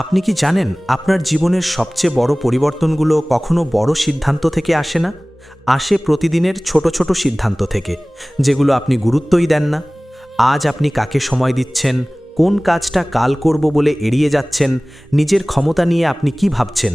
আপনি কি জানেন আপনার জীবনের সবচেয়ে বড় পরিবর্তনগুলো কখনো বড় সিদ্ধান্ত থেকে আসে না? আসে প্রতিদিনের ছোট ছোট সিদ্ধান্ত থেকে, যেগুলো আপনি গুরুত্বই দেন না। আজ আপনি কাকে সময় দিচ্ছেন, কোন কাজটা কাল করব বলে এড়িয়ে যাচ্ছেন, নিজের ক্ষমতা নিয়ে আপনি কি ভাবছেন,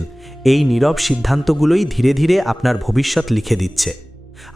এই নীরব সিদ্ধান্তগুলোই ধীরে ধীরে আপনার ভবিষ্যৎ লিখে দিচ্ছে।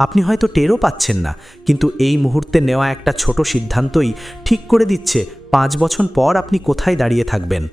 আপনি হয়তো টেরও পাচ্ছেন না, কিন্তু এই মুহূর্তে নেওয়া একটা ছোট সিদ্ধান্তই ঠিক করে দিচ্ছে, পাঁচ বছর পর আপনি কোথায় দাঁড়িয়ে থাকবেন।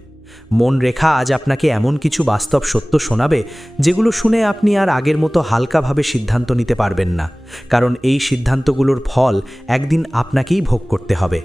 মন রেখা আজ আপনাকে এমন কিছু বাস্তব সত্য শোনাবে যেগুলো শুনে আপনি আর আগের মতো হালকাভাবে সিদ্ধান্ত নিতে পারবেন না। কারণ এই সিদ্ধান্তগুলোর ফল একদিন আপনাকেই ভোগ করতে হবে।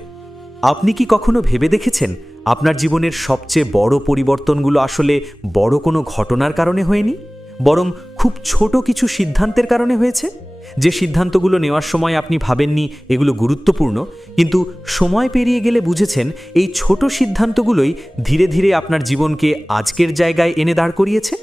আপনি কি কখনো ভেবে দেখেছেন আপনার জীবনের সবচেয়ে বড় পরিবর্তনগুলো আসলে বড় কোনো ঘটনার কারণে হয়নি? বরং খুব ছোট কিছু সিদ্ধান্তের কারণে হয়েছে? যে সিদ্ধান্তগুলো নেওয়ার সময় আপনি ভাবেননি এগুলো গুরুত্বপূর্ণ, কিন্তু সময় পেরিয়ে গেলে বুঝেছেন এই ছোট সিদ্ধান্তগুলোই ধীরে ধীরে আপনার জীবনকে আজকের জায়গায় এনে দাঁড় করিয়েছে।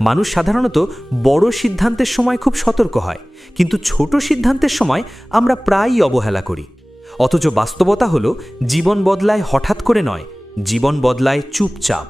মানুষ সাধারণত বড় সিদ্ধান্তের সময় খুব সতর্ক হয়, কিন্তু ছোট সিদ্ধান্তের সময় আমরা প্রায়ই অবহেলা করি। অথচ বাস্তবতা হলো, জীবন বদলায় হঠাৎ করে নয়, জীবন বদলায় চুপচাপ।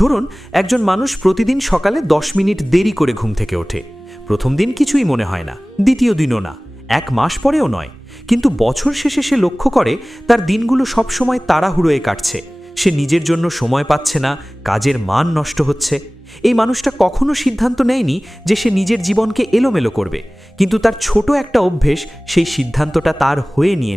ধরুন, একজন মানুষ প্রতিদিন সকালে দশ মিনিট দেরি করে ঘুম থেকে ওঠে। প্রথম দিন কিছুই মনে হয় না, দ্বিতীয় দিনও না, এক মাস পরেও নয়। কিন্তু বছর শেষে সে লক্ষ্য করে, তার দিনগুলো সবসময় তাড়াহুড়োয় কাটছে। সে নিজের জন্য সময় পাচ্ছে না, কাজের মান নষ্ট হচ্ছে। এই মানুষটা কখনো সিদ্ধান্ত নেয়নি যে সে নিজের জীবনকে এলোমেলো করবে, কিন্তু তার ছোট একটা অভ্যেস সেই সিদ্ধান্তটা তার হয়ে নিয়ে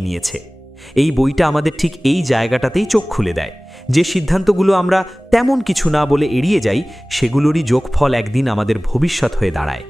নিয়েছে। এই বইটা আমাদের ঠিক এই জায়গাটাতেই চোখ খুলে দেয়। যে সিদ্ধান্তগুলো আমরা তেমন কিছু না বলে এড়িয়ে যাই, সেগুলোরই যোগফল একদিন আমাদের ভবিষ্যৎ হয়ে দাঁড়ায়।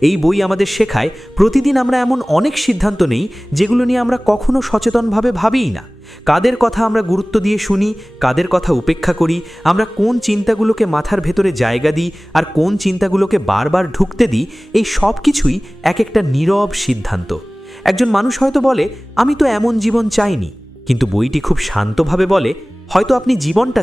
এই বই আমাদের শেখায়, প্রতিদিন আমরা এমন অনেক সিদ্ধান্ত নেই, যেগুলো নিয়ে আমরা কখনো সচেতনভাবে ভাবিই না। কাদের কথা আমরা গুরুত্ব দিয়ে শুনি, কাদের কথা উপেক্ষা করি, আমরা কোন চিন্তাগুলোকে মাথার ভেতরে জায়গা দিই, আর কোন চিন্তাগুলোকে বারবার ঢুকতে দিই, এই সব কিছুই এক একটা নীরব সিদ্ধান্ত। একজন মানুষ হয়তো বলে, আমি তো এমন জীবন চাইনি। কিন্তু বইটি খুব শান্তভাবে বলে হয়তো আপনি জীবনটা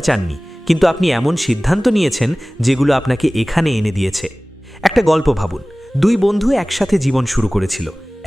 চাননি, কিন্তু আপনি এমন সিদ্ধান্ত নিয়েছেন যেগুলো আপনাকে এখানে এনে দিয়েছে। একটা গল্প ভাবুন, দুই বন্ধু একসাথে জীবন শুরু করেছিল,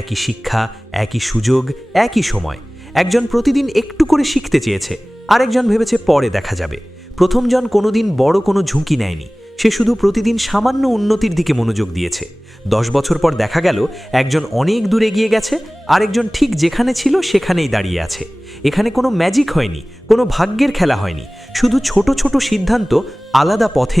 একই শিক্ষা, একই সুযোগ, একই সময়। একজন প্রতিদিন একটু করে শিখতে চেয়েছে, আরেকজন ভেবেছে পরে দেখা যাবে। প্রথমজন কোনোদিন বড় কোনো ঝুঁকি নেয়নি সে শুধু প্রতিদিন সামান্য উন্নতির দিকে মনোযোগ দিয়েছে। দশ বছর পর দেখা গেল, একজন অনেক দূরে গিয়ে গেছে, আরেকজন ঠিক যেখানে ছিল সেখানেই দাঁড়িয়ে আছে। এখানে কোনো ম্যাজিক হয়নি, কোনো ভাগ্যের খেলা হয়নি, শুধু ছোট ছোট সিদ্ধান্ত আলাদা পথে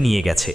নিয়ে গেছে।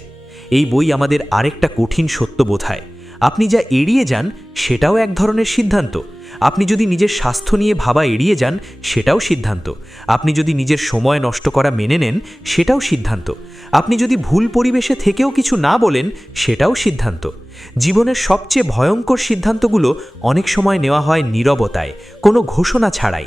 এই বই আমাদের আরেকটা কঠিন সত্য বোঝায়। আপনি যা এড়িয়ে যান, সেটাও এক ধরনের সিদ্ধান্ত। আপনি যদি নিজের স্বাস্থ্য নিয়ে ভাবা এড়িয়ে যান, সেটাও সিদ্ধান্ত। আপনি যদি নিজের সময় নষ্ট করা মেনে নেন, সেটাও সিদ্ধান্ত। আপনি যদি ভুল পরিবেশে থেকেও কিছু না বলেন, সেটাও সিদ্ধান্ত। জীবনের সবচেয়ে ভয়ঙ্কর সিদ্ধান্তগুলো অনেক সময় নেওয়া হয় নীরবতায়, কোনো ঘোষণা ছাড়াই।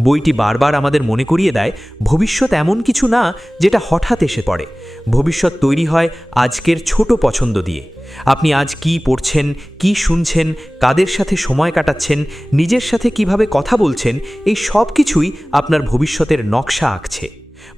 বইটি বারবার আমাদের মনে করিয়ে দেয়, ভবিষ্যৎ এমন কিছু না যেটা হঠাৎ এসে পড়ে। ভবিষ্যৎ তৈরি হয় আজকের ছোট পছন্দ দিয়ে। আপনি আজ কি পড়ছেন, কি শুনছেন, কাদের সাথে সময় কাটাচ্ছেন, নিজের সাথে কীভাবে কথা বলছেন, এই সব কিছুই আপনার ভবিষ্যতের নকশা আঁকছে।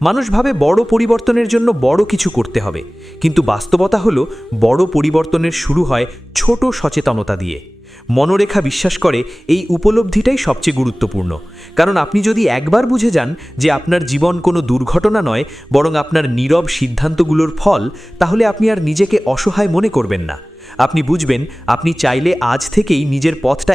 মানুষ ভাবে বড় পরিবর্তনের জন্য বড় কিছু করতে হবে, কিন্তু বাস্তবতা হলো বড় পরিবর্তনের শুরু হয় ছোট সচেতনতা দিয়ে। মনোরেখা বিশ্বাস করে এই উপলব্ধিটাই সবচেয়ে গুরুত্বপূর্ণ। কারণ আপনি যদি একবার বুঝে যান যে আপনার জীবন কোনো দুর্ঘটনা নয়, বরং আপনার নীরব সিদ্ধান্তগুলোর ফল, তাহলে আপনি আর নিজেকে অসহায় মনে করবেন না। আপনি বুঝবেন, আপনি চাইলে আজ থেকেই নিজের পথটা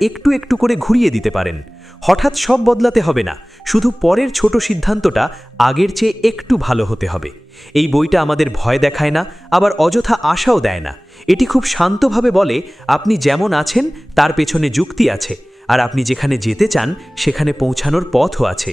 একটু একটু করে ঘুরিয়ে দিতে পারেন। হঠাৎ সব বদলাতে হবে না, শুধু পরের ছোট সিদ্ধান্তটা আগের চেয়ে একটু ভালো হতে হবে। এই বইটা আমাদের ভয় দেখায় না, আবার অযথা আশাও দেয় না। এটি খুব শান্তভাবে বলে, আপনি যেমন আছেন, তার পেছনে যুক্তি আছে, আর আপনি যেখানে যেতে চান, সেখানে পৌঁছানোর পথও আছে।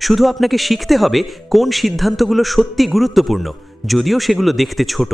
শুধু আপনাকে শিখতে হবে কোন সিদ্ধান্তগুলো সত্যি গুরুত্বপূর্ণ, যদিও সেগুলো দেখতে ছোট।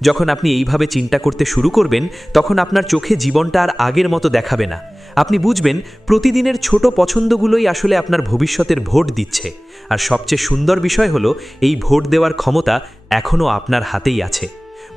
যখন আপনি এইভাবে চিন্তা করতে শুরু করবেন, তখন আপনার চোখে জীবনটা আর আগের মতো দেখাবে না। আপনি বুঝবেন, প্রতিদিনের ছোট পছন্দগুলোই আসলে আপনার ভবিষ্যতের ভোট দিচ্ছে। আর সবচেয়ে সুন্দর বিষয় হলো, এই ভোট দেওয়ার ক্ষমতা এখনও আপনার হাতেই আছে।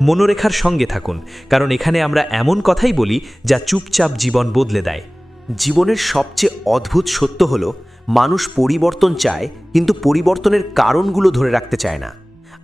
মনোরেখার সঙ্গে থাকুন, কারণ এখানে আমরা এমন কথাই বলি যা চুপচাপ জীবন বদলে দেয়। জীবনের সবচেয়ে অদ্ভুত সত্য হলো, মানুষ পরিবর্তন চায়, কিন্তু পরিবর্তনের কারণগুলো ধরে রাখতে চায় না।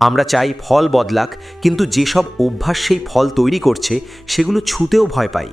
আমরা চাই ফল বদলাক, কিন্তু যেসব অভ্যাস সেই ফল তৈরি করছে, সেগুলো ছুতেও ভয় পাই।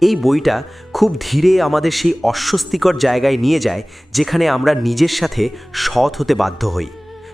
এই বইটা খুব ধীরে আমাদের সেই অস্বস্তিকর জায়গায় নিয়ে যায়, যেখানে আমরা নিজের সাথে সৎ হতে বাধ্য হই।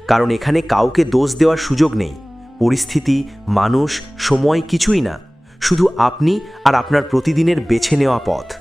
কারণ এখানে কাউকে দোষ দেওয়ার সুযোগ নেই। পরিস্থিতি, মানুষ, সময় কিছুই না। শুধু আপনি আর আপনার প্রতিদিনের বেছে নেওয়া পথ।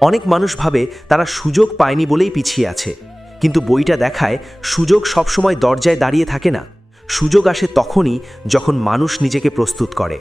অনেক মানুষ ভাবে তারা সুযোগ পায়নি বলেই পিছিয়ে আছে। কিন্তু বইটা দেখায় সুযোগ সবসময় দরজায় দাঁড়িয়ে থাকে না। সুযোগ আসে তখনই যখন মানুষ নিজেকে প্রস্তুত করে।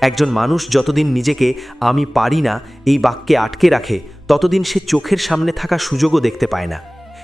একজন মানুষ যতদিন নিজেকে আমি পারি না এই বাক্যে আটকে রাখে, ততদিন সে চোখের সামনে থাকা সুযোগও দেখতে পায় না।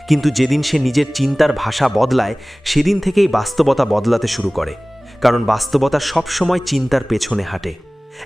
কিন্তু যেদিন সে নিজের চিন্তার ভাষা বদলায়, সেদিন থেকেই বাস্তবতা বদলাতে শুরু করে। কারণ বাস্তবতা সবসময় চিন্তার পেছনে হাঁটে।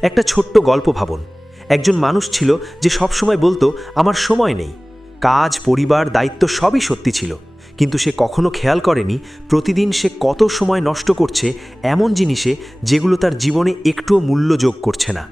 একটা ছোট্ট গল্প ভাবুন। একজন মানুষ ছিল যে সবসময় বলতো, আমার সময় নেই। কাজ, পরিবার, দায়িত্ব সবই সত্যি ছিল। কিন্তু সে কখনো খেয়াল করেনি প্রতিদিন সে কত সময় নষ্ট করছে এমন জিনিসে যেগুলো তার জীবনে একটুও মূল্য যোগ করছে না।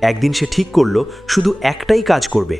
একদিন সে ঠিক করল, শুধু একটাই কাজ করবে।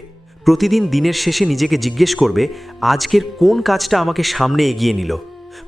প্রতিদিন দিনের শেষে নিজেকে জিজ্ঞেস করবে, আজকের কোন কাজটা আমাকে সামনে এগিয়ে নিল?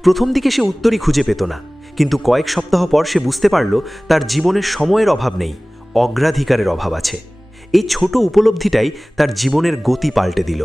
প্রথম দিকে সে উত্তরই খুঁজে পেত না, কিন্তু কয়েক সপ্তাহ পর সে বুঝতে পারল তার জীবনের সময়ের অভাব নেই, অগ্রাধিকারের অভাব আছে। এই ছোট উপলব্ধিটাই তার জীবনের গতি পাল্টে দিল।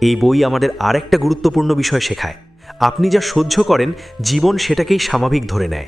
এই বই আমাদের আরেকটা গুরুত্বপূর্ণ বিষয় শেখায়। আপনি যা সহ্য করেন, জীবন সেটাকেই স্বাভাবিক ধরে নেয়।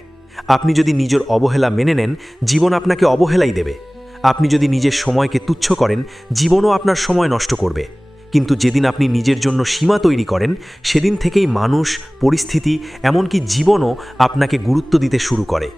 আপনি যদি নিজের অবহেলা মেনে নেন, জীবন আপনাকে অবহেলাই দেবে। আপনি যদি নিজের সময়কে তুচ্ছ করেন, জীবনও আপনার সময় নষ্ট করবে। কিন্তু যেদিন আপনি নিজের জন্য সীমা তৈরি করেন, সেদিন থেকেই মানুষ, পরিস্থিতি, এমনকি জীবনও আপনাকে গুরুত্ব দিতে শুরু করে।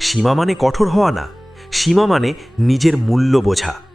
সীমা মানে কঠোর হওয়া না। সীমা মানে নিজের মূল্য বোঝা।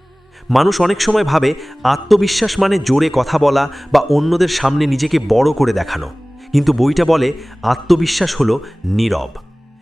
মানুষ অনেক সময় ভাবে আত্মবিশ্বাস মানে জোরে কথা বলা বা অন্যদের সামনে নিজেকে বড় করে দেখানো। কিন্তু বইটা বলে আত্মবিশ্বাস হলো নীরব।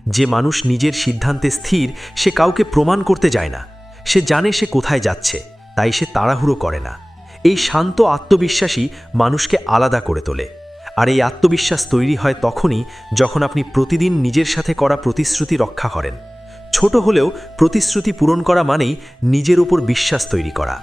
যে মানুষ নিজের সিদ্ধান্তে স্থির, সে কাউকে প্রমাণ করতে যায় না। সে জানে সে কোথায় যাচ্ছে, তাই সে তাড়াহুড়ো করে না। এই শান্ত আত্মবিশ্বাসই মানুষকে আলাদা করে তোলে। আর এই আত্মবিশ্বাস তৈরি হয় তখনই যখন আপনি প্রতিদিন নিজের সাথে করা প্রতিশ্রুতি রক্ষা করেন। ছোট হলেও প্রতিশ্রুতি পূরণ করা মানেই নিজের উপর বিশ্বাস তৈরি করা।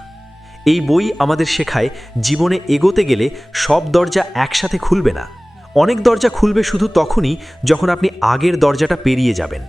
এই বই আমাদের শেখায় জীবনে এগোতে গেলে সব দরজা একসাথে খুলবে না। অনেক দরজা খুলবে শুধু তখনই যখন আপনি আগের দরজাটা পেরিয়ে যাবেন।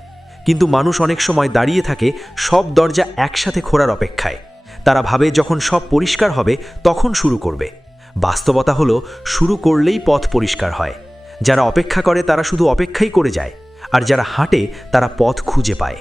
কিন্তু মানুষ অনেক সময় দাঁড়িয়ে থাকে সব দরজা একসাথে খোরার অপেক্ষায়। তারা ভাবে যখন সব পরিষ্কার হবে তখন শুরু করবে। বাস্তবতা হলো শুরু করলেই পথ পরিষ্কার হয়। যারা অপেক্ষা করে তারা শুধু অপেক্ষাই করে যায়। আর যারা হাঁটে তারা পথ খুঁজে পায়।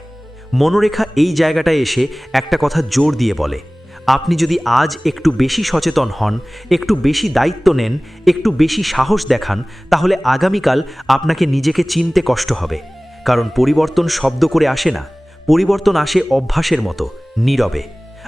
মনোরেখা এই জায়গাটায় এসে একটা কথা জোর দিয়ে বলে, আপনি যদি আজ একটু বেশি সচেতন হন, একটু বেশি দায়িত্ব নেন, একটু বেশি সাহস দেখান, তাহলে আগামীকাল আপনাকে নিজেকে চিনতে কষ্ট হবে। কারণ পরিবর্তন শব্দ করে আসে না, পরিবর্তন আসে অভ্যাসের মতো, নীরবে।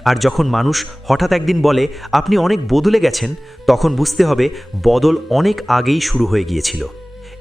আর যখন মানুষ হঠাৎ একদিন বলে, আপনি অনেক বদলে গেছেন, তখন বুঝতে হবে বদল অনেক আগেই শুরু হয়ে গিয়েছিল।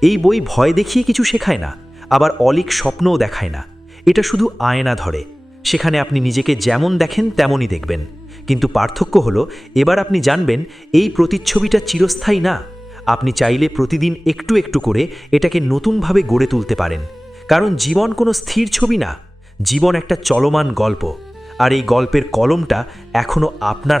এই বই ভয় দেখিয়ে কিছু শেখায় না, আবার অলিক স্বপ্নও দেখায় না। এটা শুধু আয়না ধরে। সেখানে আপনি নিজেকে যেমন দেখেন, তেমনই দেখবেন। কিন্তু পার্থক্য হলো, এবার আপনি জানবেন, এই প্রতিচ্ছবিটা চিরস্থায়ী না। আপনি চাইলে প্রতিদিন একটু একটু করে এটাকে নতুনভাবে গড়ে তুলতে পারেন। কারণ জীবন কোনো স্থির ছবি না। জীবন একটা চলমান গল্প। আর এই গল্পের কলমটা এখনও আপনার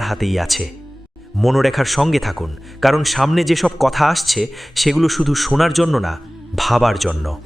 হাতেই আছে। মনোরেখার সঙ্গে থাকুন। কারণ সামনে যেসব কথা আসছে, সেগুলো শুধু শোনার জন্য না, ভাবার জন্য।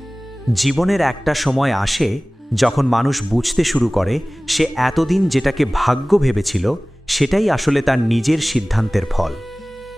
জীবনের একটা সময় আসে যখন মানুষ বুঝতে শুরু করে সে এতদিন যেটাকে ভাগ্য ভেবেছিল, সেটাই আসলে তার নিজের সিদ্ধান্তের ফল।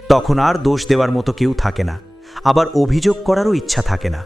তখন আর দোষ দেওয়ার মতো কেউ থাকে না, আবার অভিযোগ করারও ইচ্ছা থাকে না।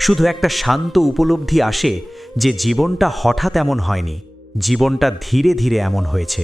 শুধু একটা শান্ত উপলব্ধি আসে যে জীবনটা হঠাৎ এমন হয়নি, জীবনটা ধীরে ধীরে এমন হয়েছে,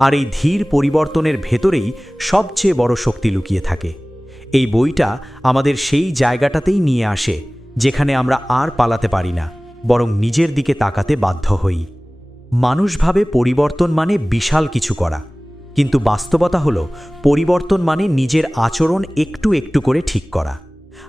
আর এই ধীর পরিবর্তনের ভেতরেই সবচেয়ে বড় শক্তি লুকিয়ে থাকে। এই বইটা আমাদের সেই জায়গাটাতেই নিয়ে আসে, যেখানে আমরা আর পালাতে পারি না। বরং নিজের দিকে তাকাতে বাধ্য হই। মানুষভাবে পরিবর্তন মানে বিশাল কিছু করা। কিন্তু বাস্তবতা হলো, পরিবর্তন মানে নিজের আচরণ একটু একটু করে ঠিক করা।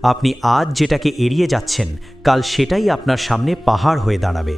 আপনি আজ যেটাকে এড়িয়ে যাচ্ছেন, কাল সেটাই আপনার সামনে পাহাড় হয়ে দাঁড়াবে।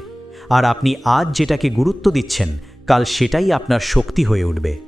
আর আপনি আজ যেটাকে গুরুত্ব দিচ্ছেন, কাল সেটাই আপনার শক্তি হয়ে উঠবে।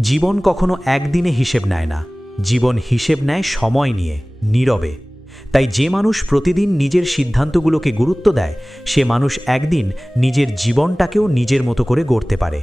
জীবন কখনো একদিনে হিসেব নেয় না। জীবন হিসেব নেয় সময় নিয়ে, নীরবে। তাই যে মানুষ প্রতিদিন নিজের সিদ্ধান্তগুলোকে গুরুত্ব দেয়, সে মানুষ একদিন নিজের জীবনটাকেও নিজের মতো করে গড়তে পারে।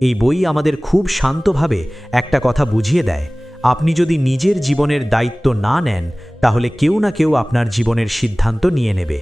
এই বই আমাদের খুব শান্তভাবে একটা কথা বুঝিয়ে দেয়, আপনি যদি নিজের জীবনের দায়িত্ব না নেন, তাহলে কেউ না কেউ আপনার জীবনের সিদ্ধান্ত নিয়ে নেবে।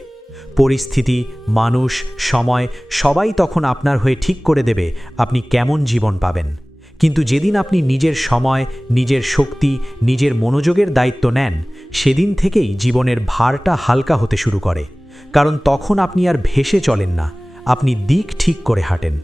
পরিস্থিতি, মানুষ, সময়, সবাই তখন আপনার হয়ে ঠিক করে দেবে আপনি কেমন জীবন পাবেন। কিন্তু যেদিন আপনি নিজের সময়, নিজের শক্তি, নিজের মনোযোগের দায়িত্ব নেন সেদিন থেকেই জীবনের ভারটা হালকা হতে শুরু করে, কারণ তখন আপনি আর ভেসে চলেন না, আপনি দিক ঠিক করে হাঁটেন।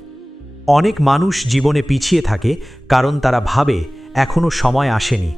অনেক মানুষ জীবনে পিছিয়ে থাকে কারণ তারা ভাবে এখনও সময় আসেনি।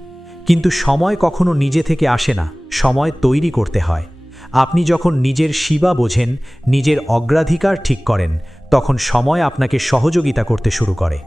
কিন্তু সময় কখনো নিজে থেকে আসে না, সময় তৈরি করতে হয়। আপনি যখন নিজের সীমা বোঝেন, নিজের অগ্রাধিকার ঠিক করেন, তখন সময় আপনাকে সহযোগিতা করতে শুরু করে।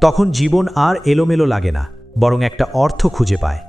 তখন জীবন আর এলোমেলো লাগে না, বরং একটা অর্থ খুঁজে পায়।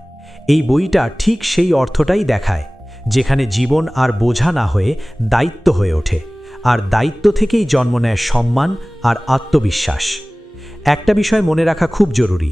এই বইটা ঠিক সেই অর্থটাই দেখায়, যেখানে জীবন আর বোঝা না হয়ে দায়িত্ব হয়ে ওঠে, আর দায়িত্ব থেকেই জন্ম নেয় সম্মান আর আত্মবিশ্বাস। একটা বিষয় মনে রাখা খুব জরুরি,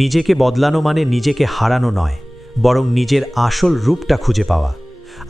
নিজেকে বদলানো মানে নিজেকে হারানো নয়, বরং নিজের আসল রূপটা খুঁজে পাওয়া।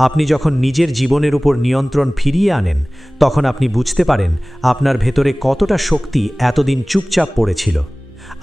আপনি যখন নিজের জীবনের উপর নিয়ন্ত্রণ ফিরিয়ে আনেন, তখন আপনি বুঝতে পারেন আপনার ভেতরে কতটা শক্তি এতদিন চুপচাপ পড়েছিল।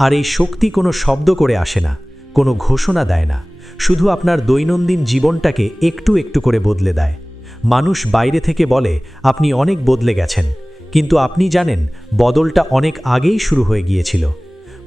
আর এই শক্তি কোনো শব্দ করে আসে না, কোনো ঘোষণা দেয় না। শুধু আপনার দৈনন্দিন জীবনটাকে একটু একটু করে বদলে দেয়। মানুষ বাইরে থেকে বলে, আপনি অনেক বদলে গেছেন। কিন্তু আপনি জানেন, বদলটা অনেক আগেই শুরু হয়ে গিয়েছিল।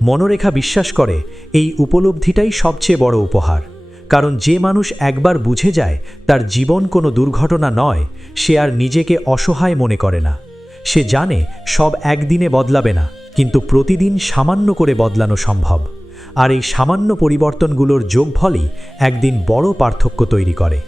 মনোরেখা বিশ্বাস করে, এই উপলব্ধিটাই সবচেয়ে বড় উপহার। কারণ যে মানুষ একবার বুঝে যায়, তার জীবন কোনো দুর্ঘটনা নয়, সে আর নিজেকে অসহায় মনে করে না। সে জানে, সব একদিনে বদলাবে না, কিন্তু প্রতিদিন সামান্য করে বদলানো সম্ভব। আর এই সামান্য পরিবর্তনগুলোর যোগফলই একদিন বড় পার্থক্য তৈরি করে।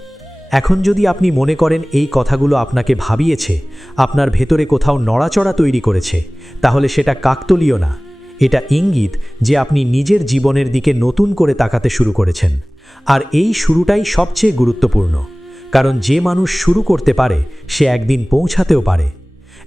এখন যদি আপনি মনে করেন এই কথাগুলো আপনাকে ভাবিয়েছে, আপনার ভেতরে কোথাও নড়াচড়া তৈরি করেছে, তাহলে সেটা কাকতলীয় না। এটা ইঙ্গিত যে আপনি নিজের জীবনের দিকে নতুন করে তাকাতে শুরু করেছেন। আর এই শুরুটাই সবচেয়ে গুরুত্বপূর্ণ, কারণ যে মানুষ শুরু করতে পারে, সে একদিন পৌঁছাতেও পারে।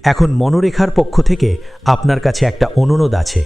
এখন মনোরেখার পক্ষ থেকে আপনার কাছে একটা অনুরোধ আছে।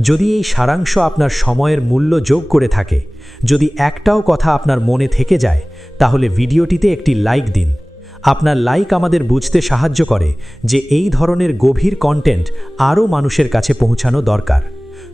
যদি এই সারাংশ আপনার সময়ের মূল্য যোগ করে থাকে, যদি একটাও কথা আপনার মনে থেকে যায়, তাহলে ভিডিওটিতে একটি লাইক দিন। আপনার লাইক আমাদের বুঝতে সাহায্য করে যে এই ধরনের গভীর কন্টেন্ট আরও মানুষের কাছে পৌঁছানো দরকার।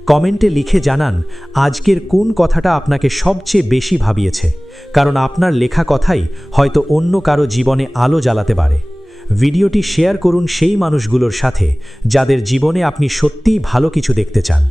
কমেন্টে লিখে জানান, আজকের কোন কথাটা আপনাকে সবচেয়ে বেশি ভাবিয়েছে? কারণ আপনার লেখা কথাই হয়তো অন্য কারও জীবনে আলো জ্বালাতে পারে। ভিডিওটি শেয়ার করুন সেই মানুষগুলোর সাথে, যাদের জীবনে আপনি সত্যিই ভালো কিছু দেখতে চান।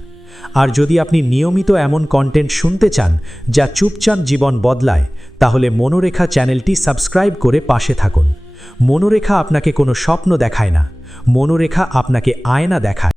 আর যদি আপনি নিয়মিত এমন কন্টেন্ট শুনতে চান, যা চুপচাপ জীবন বদলায়, তাহলে মনোরেখা চ্যানেলটি সাবস্ক্রাইব করে পাশে থাকুন। মনোরেখা আপনাকে কোনো স্বপ্ন দেখায় না, মনোরেখা আপনাকে আয়না দেখায়।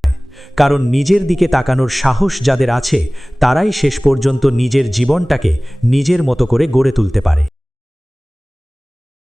কারণ নিজের দিকে তাকানোর সাহস যাদের আছে, তারাই শেষ পর্যন্ত নিজের জীবনটাকে নিজের মতো করে গড়ে তুলতে পারে।